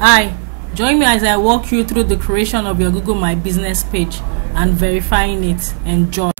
Hi, join me as I walk you through the creation of your Google My Business page and verifying it. Enjoy.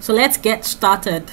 So let's get started.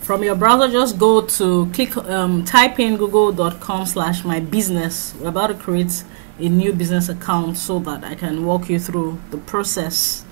From your browser, just go to click, um, type in google.com slash my business. We're about to create a new business account so that I can walk you through the process.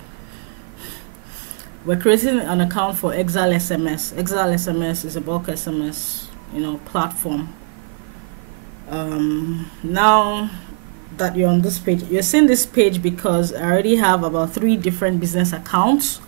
We're creating an account for Exile SMS. Exile SMS is a bulk SMS, you know, platform. Um, now that you're on this page, you're seeing this page because I already have about three different business accounts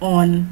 on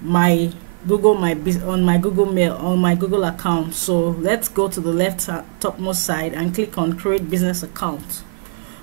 my Google my on my Google Mail on my Google account. So let's go to the left topmost side and click on create business account.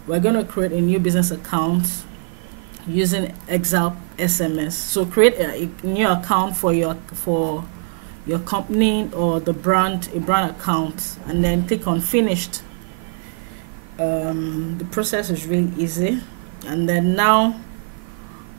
We're going to create a new business account using Exile SMS. So create a, a new account for your for your company or the brand a brand account and then click on finished. Um, the process is really easy. And then now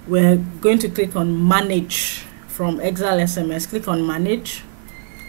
we're going to click on manage from Exile SMS, click on manage,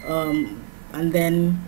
um, and then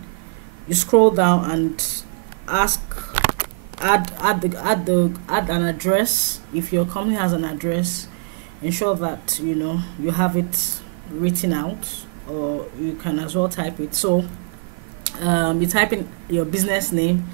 you scroll down and ask add add the add the add an address. If your company has an address ensure that you know you have it written out or you can as well type it. So um, you type in your business name.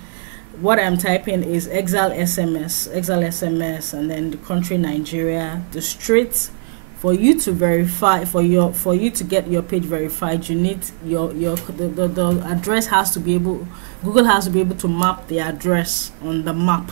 What I'm typing is Exile SMS Exile SMS and then the country Nigeria the street for you to verify for your for you to get your page verified you need your your the, the, the address has to be able google has to be able to map the address on the map.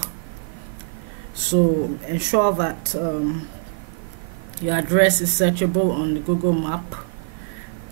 So ensure that um, your address is searchable on the google map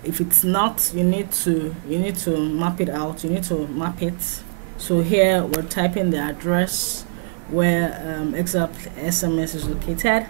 if it's not you need to you need to map it out you need to map it. So here we're typing the address where um, example sms is located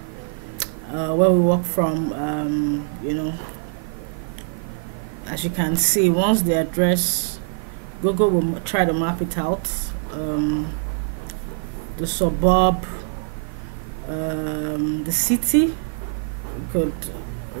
uh, where we work from um, you know. As you can see once the address Google will try to map it out um, the suburb um, the city. Could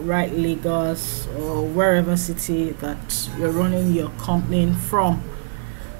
write Lagos or wherever city that you're running your company from.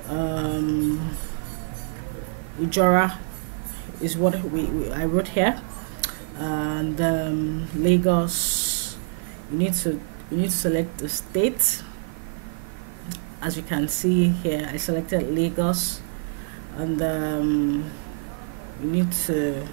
Um, Ijora is what we, we I wrote here. And um, Lagos you need to you need to select the state. As you can see here I selected Lagos. And um, you need to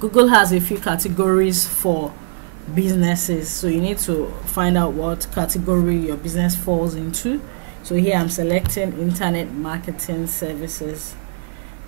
Google has a few categories for businesses. So you need to find out what category your business falls into. So here I'm selecting internet marketing services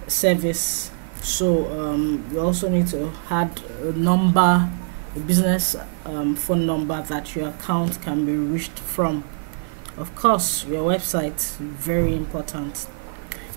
service. So um, you also need to add a number a business um, phone number that your account can be reached from. Of course your website very important.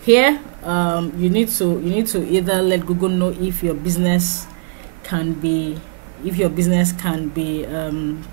Here um, you need to you need to either let google know if your business can be if your business can be um,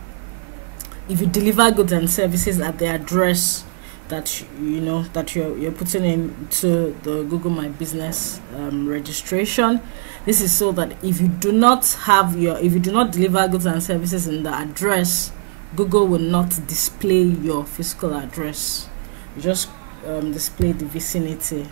if you deliver goods and services at the address that you know that you're, you're putting into the google my business um, registration this is so that if you do not have your if you do not deliver goods and services in the address google will not display your physical address. You just um, display the vicinity.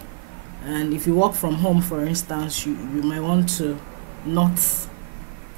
And if you work from home for instance you, you might want to not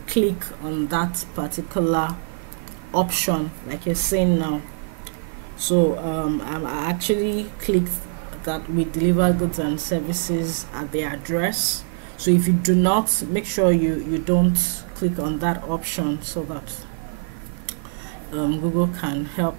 click on that particular option like you're saying now. So um, I actually clicked that we deliver goods and services at the address. So if you do not make sure you you don't click on that option so that um, Google can help.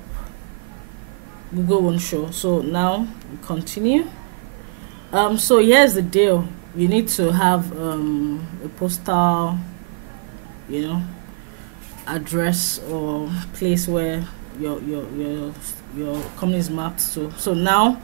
Google won't show. So now continue. Um, so here's the deal. You need to have um, a postal you know address or place where your your your your company is mapped to. So now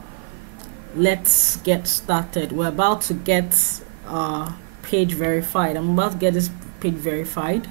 let's get started. We're about to get our page verified. I'm about to get this page verified.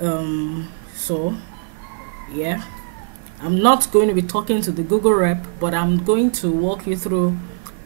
Um so yeah. I'm not going to be talking to the google rep but i'm going to walk you through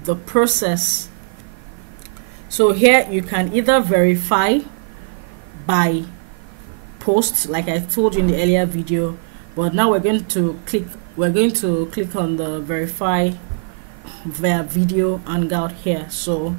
the process. So here you can either verify by post like i told you in the earlier video but now we're going to click we're going to click on the verify via video hangout here. So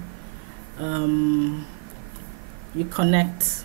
um, you connect.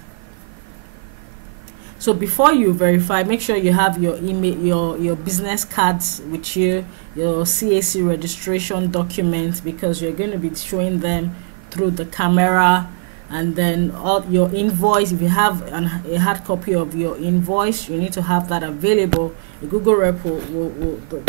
So before you verify make sure you have your email your your business cards with you your cac registration documents because you're going to be showing them through the camera and then all your invoice if you have an, a hard copy of your invoice you need to have that available. The google rep will, will, will the,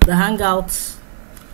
the hangouts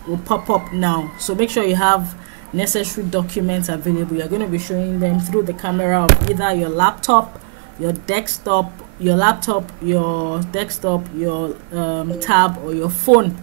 will pop up now. So make sure you have necessary documents available. You're going to be showing them through the camera of either your laptop your desktop your laptop your desktop your um, tab or your phone.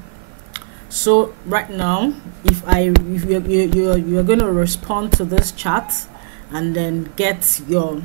So right now if i if you're you're, you're going to respond to this chat and then get your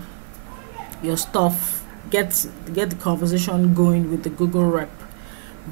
your stuff get get the conversation going with the google rep.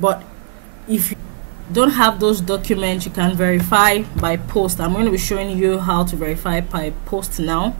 But if you don't have those documents you can verify by post. I'm going to be showing you how to verify by post now.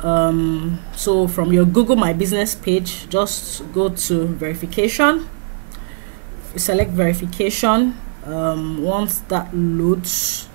Um, so from your google my business page just go to verification. Select verification. Um, once that loads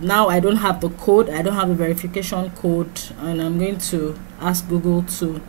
now I don't have the code I don't have the verification code and I'm going to ask Google to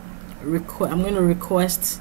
request I'm going to request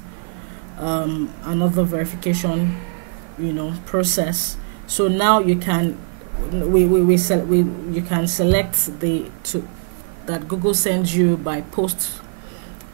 um, another verification you know process. So now you can we we, we, we you can select the to that Google sends you by post.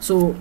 So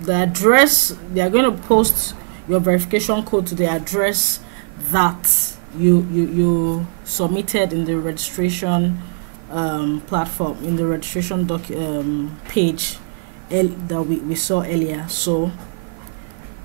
the address they are going to post your verification code to the address that you you you submitted in the registration um, platform in the registration doc um, page that we, we saw earlier. So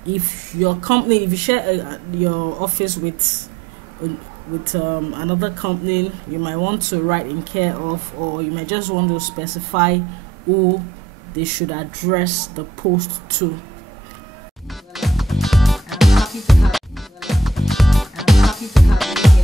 if your company if you share uh, your office with uh, with um, another company you might want to write in care of or you might just want to specify who they should address the post to I'm happy to have